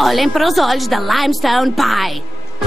Olhem para os olhos da Limestone Pie.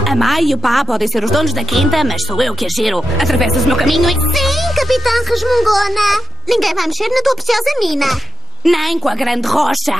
A Mai e o Pá podem ser os donos da quinta, mas sou eu que a giro. Atravessas o meu caminho e... Sim, Capitã Resmungona. Ninguém vai mexer na tua preciosa mina. Nem com a grande rocha.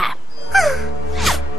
Ah,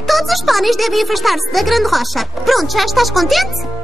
todos os pôneis devem afastar-se da grande rocha. Pronto, já estás contente?